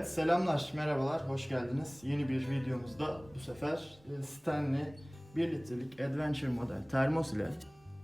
Evet selamlar, merhabalar, hoş geldiniz. Yeni bir videomuzda bu sefer e, Stanley 1 litrelik Adventure model termos ile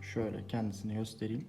şöyle kendisini göstereyim.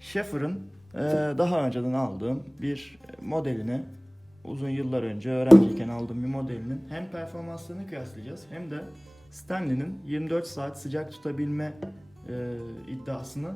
Schaeffer'ın e, daha önceden aldığım bir modelini uzun yıllar önce öğrenciyken aldığım bir modelinin hem performanslarını kıyaslayacağız hem de Stanley'nin 24 saat sıcak tutabilme e, iddiasını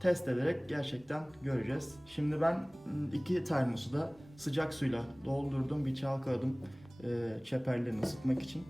test ederek gerçekten göreceğiz. Şimdi ben m, iki termosu da sıcak suyla doldurdum. Bir çalkaladım e, çeperlerini ısıtmak için.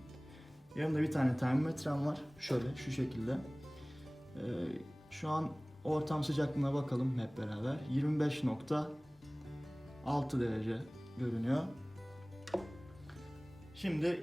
Yanımda bir tane termometrem var. Şöyle şu şekilde. E, şu an ortam sıcaklığına bakalım hep beraber. 25.6 derece görünüyor. Şimdi e,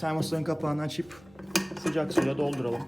termosların kapağını açıp sıcak suyla dolduralım.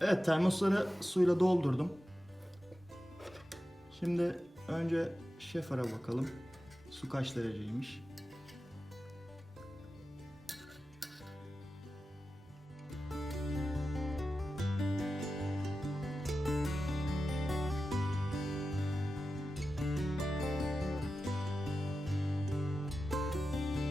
Evet termosları suyla doldurdum. Şimdi önce şefara bakalım. Su kaç dereceymiş?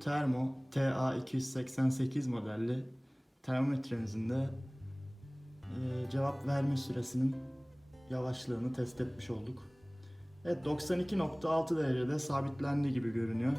Termo TA288 modelli termometremizin de e, cevap verme süresinin yavaşlığını test etmiş olduk. Evet 92.6 derecede sabitlendi gibi görünüyor.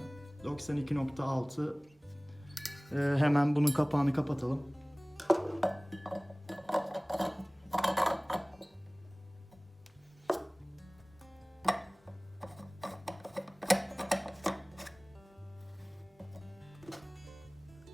92.6 e, hemen bunun kapağını kapatalım.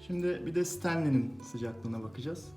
Şimdi bir de Stanley'nin sıcaklığına bakacağız.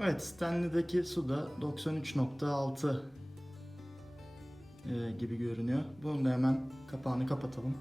Evet, Stanley'deki su da 93.6 e, gibi görünüyor. Bunun da hemen kapağını kapatalım.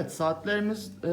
Evet saatlerimiz e,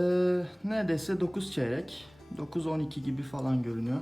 neredeyse 9 çeyrek. 9-12 gibi falan görünüyor.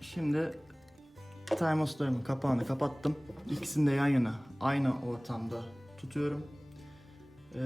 Şimdi termoslarımın kapağını kapattım. İkisini de yan yana aynı ortamda tutuyorum. E,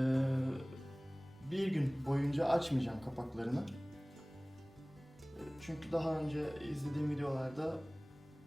bir gün boyunca açmayacağım kapaklarını. E, Çünkü daha önce izlediğim videolarda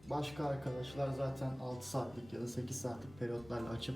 başka arkadaşlar zaten 6 saatlik ya da 8 saatlik periyotlarla açıp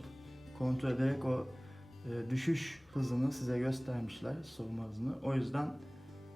kontrol ederek o e, düşüş hızını size göstermişler, soğuma hızını. O yüzden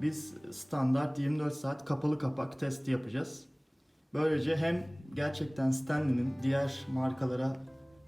biz standart 24 saat kapalı kapak testi yapacağız. Böylece hem gerçekten Stanley'nin diğer markalara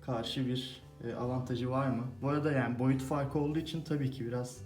karşı bir e, avantajı var mı? Bu arada yani boyut farkı olduğu için tabii ki biraz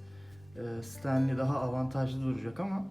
e, Stanley daha avantajlı duracak ama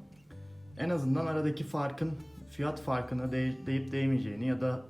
en azından aradaki farkın fiyat farkına değ- değip değmeyeceğini ya da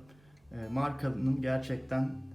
e, markanın gerçekten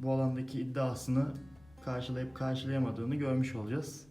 bu alandaki iddiasını karşılayıp karşılayamadığını görmüş olacağız.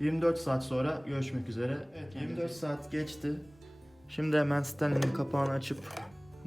24 saat sonra görüşmek üzere. Evet 24 saat geçti. Şimdi hemen Stanley'nin kapağını açıp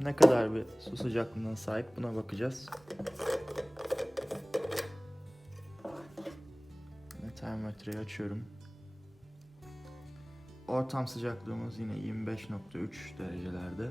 ne kadar bir su sıcaklığına sahip buna bakacağız. Ve termometreyi açıyorum. Ortam sıcaklığımız yine 25.3 derecelerde.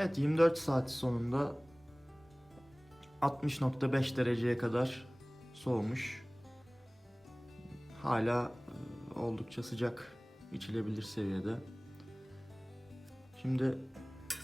Evet 24 saat sonunda 60.5 dereceye kadar soğumuş. Hala e, oldukça sıcak içilebilir seviyede. Şimdi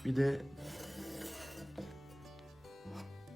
bir de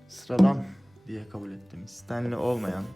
sıradan diye kabul ettiğimiz Stanley olmayan e,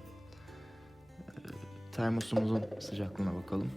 termosumuzun sıcaklığına bakalım.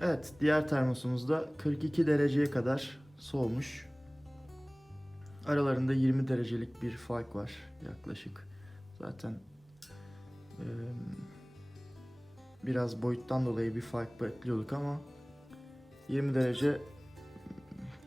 Evet, diğer termosumuzda 42 dereceye kadar soğumuş. Aralarında 20 derecelik bir fark var yaklaşık. Zaten eee, biraz boyuttan dolayı bir fark bekliyorduk ama 20 derece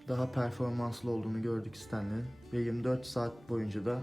daha performanslı olduğunu gördük Stanley'nin ve 24 saat boyunca da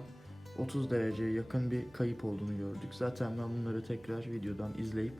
30 dereceye yakın bir kayıp olduğunu gördük. Zaten ben bunları tekrar videodan izleyip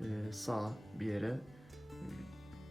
eee sağa bir yere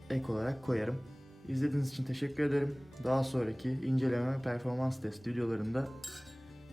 ek olarak koyarım. İzlediğiniz için teşekkür ederim. Daha sonraki inceleme ve performans test videolarında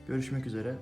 görüşmek üzere.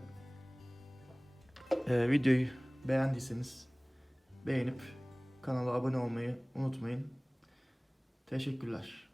Ee, videoyu beğendiyseniz beğenip kanala abone olmayı unutmayın. Teşekkürler.